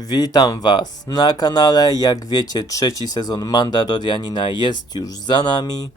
Witam Was na kanale. Jak wiecie, trzeci sezon Mandalorianina jest już za nami.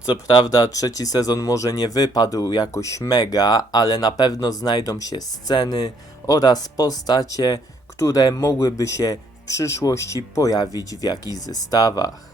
Co prawda, trzeci sezon może nie wypadł jakoś mega, ale na pewno znajdą się sceny oraz postacie, które mogłyby się w przyszłości pojawić w jakichś zestawach.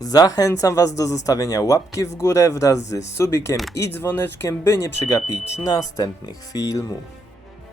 Zachęcam Was do zostawienia łapki w górę wraz z subikiem i dzwoneczkiem, by nie przegapić następnych filmów.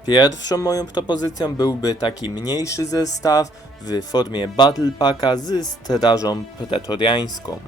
Pierwszą moją propozycją byłby taki mniejszy zestaw w formie Battle Packa z Strażą Pretoriańską.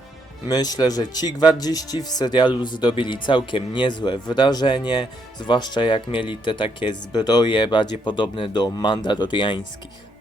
Myślę, że ci gwardziści w serialu zrobili całkiem niezłe wrażenie, zwłaszcza jak mieli te takie zbroje bardziej podobne do mandaloriańskich.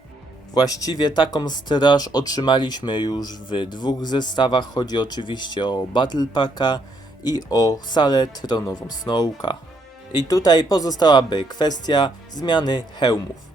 Właściwie taką straż otrzymaliśmy już w dwóch zestawach. Chodzi oczywiście o Battle Packa i o salę tronową Snowka. I tutaj pozostałaby kwestia zmiany hełmów.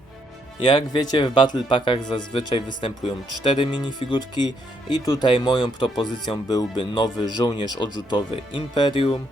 Jak wiecie, w Battle Packach zazwyczaj występują cztery minifigurki i tutaj moją propozycją byłby nowy żołnierz odrzutowy Imperium.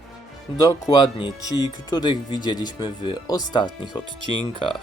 Dokładnie ci, których widzieliśmy w ostatnich odcinkach.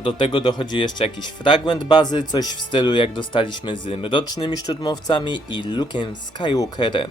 Do tego dochodzi jeszcze jakiś fragment bazy, coś w stylu jak dostaliśmy z Mrocznymi Szturmowcami i Luke'em Skywalkerem.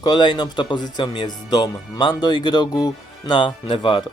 Kolejną propozycją jest dom Mando i Grogu na Nevarro.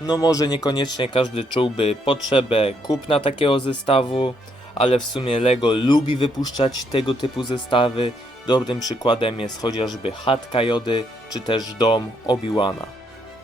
No może niekoniecznie każdy czułby potrzebę kupna takiego zestawu, ale w sumie LEGO lubi wypuszczać tego typu zestawy. Dobrym przykładem jest chociażby chatka Jody, czy też dom Obi-Wana.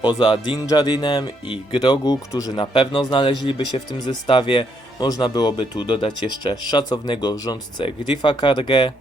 Poza Din Djarinem i Grogu, którzy na pewno znaleźliby się w tym zestawie, można byłoby tu dodać jeszcze szacownego rządcę Griffa Kargę,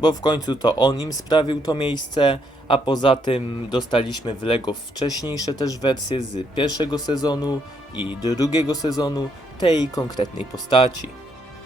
bo w końcu to on im sprawił to miejsce, a poza tym dostaliśmy w LEGO wcześniejsze też wersje z pierwszego sezonu i drugiego sezonu tej konkretnej postaci.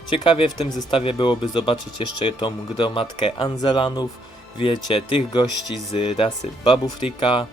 Ciekawie w tym zestawie byłoby zobaczyć jeszcze tą gromadkę Anzelanów, wiecie, tych gości z rasy Babufrika,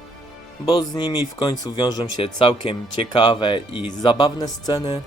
bo z nimi w końcu wiążą się całkiem ciekawe i zabawne sceny.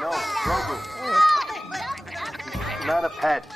No. Not a pet.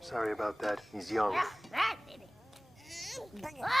Sorry about that. He's young.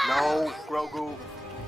No, Grogu.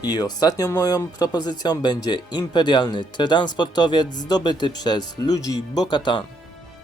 I ostatnią moją propozycją będzie imperialny transportowiec zdobyty przez ludzi Bokatan.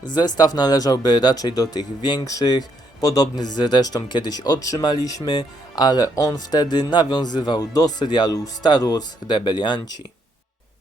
Zestaw należałby raczej do tych większych, podobny zresztą kiedyś otrzymaliśmy, ale on wtedy nawiązywał do serialu Star Wars Rebelianci.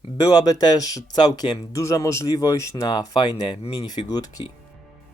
Byłaby też całkiem duża możliwość na fajne minifigurki.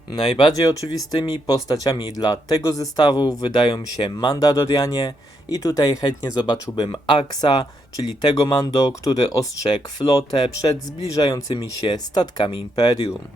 Najbardziej oczywistymi postaciami dla tego zestawu wydają się Mandalorianie i tutaj chętnie zobaczyłbym Axa, czyli tego Mando, który ostrzegł flotę przed zbliżającymi się statkami Imperium.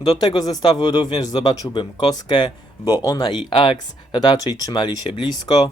Do tego zestawu również zobaczyłbym Koskę, bo ona i Ax raczej trzymali się blisko.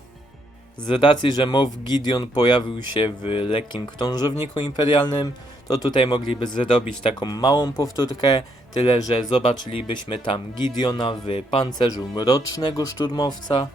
Z racji, że Moff Gideon pojawił się w lekkim krążowniku imperialnym, to tutaj mogliby zrobić taką małą powtórkę, tyle że zobaczylibyśmy tam Gideona w pancerzu mrocznego szturmowca.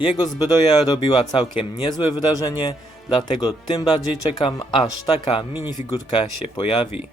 Jego zbroja robiła całkiem niezłe wrażenie, dlatego tym bardziej czekam, aż taka minifigurka się pojawi.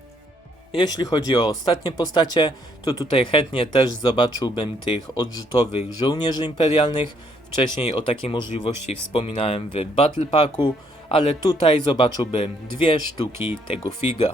Jeśli chodzi o ostatnie postacie, to tutaj chętnie też zobaczyłbym tych odrzutowych żołnierzy imperialnych. Wcześniej o takiej możliwości wspominałem w Battle Packu, ale tutaj zobaczyłbym dwie sztuki tego figa.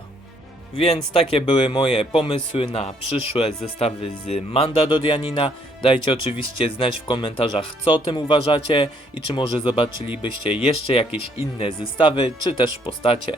Więc takie były moje pomysły na przyszłe zestawy z Mandalorianina. Dajcie oczywiście znać w komentarzach co o tym uważacie i czy może zobaczylibyście jeszcze jakieś inne zestawy czy też postacie.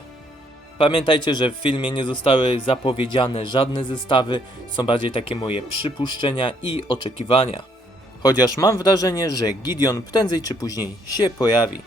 Pamiętajcie, że w filmie nie zostały zapowiedziane żadne zestawy, są bardziej takie moje przypuszczenia i oczekiwania. Chociaż mam wrażenie, że Gideon prędzej czy później się pojawi.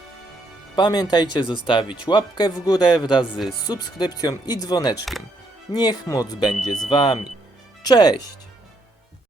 Pamiętajcie zostawić łapkę w górę wraz z subskrypcją i dzwoneczkiem. Niech moc będzie z wami. Cześć!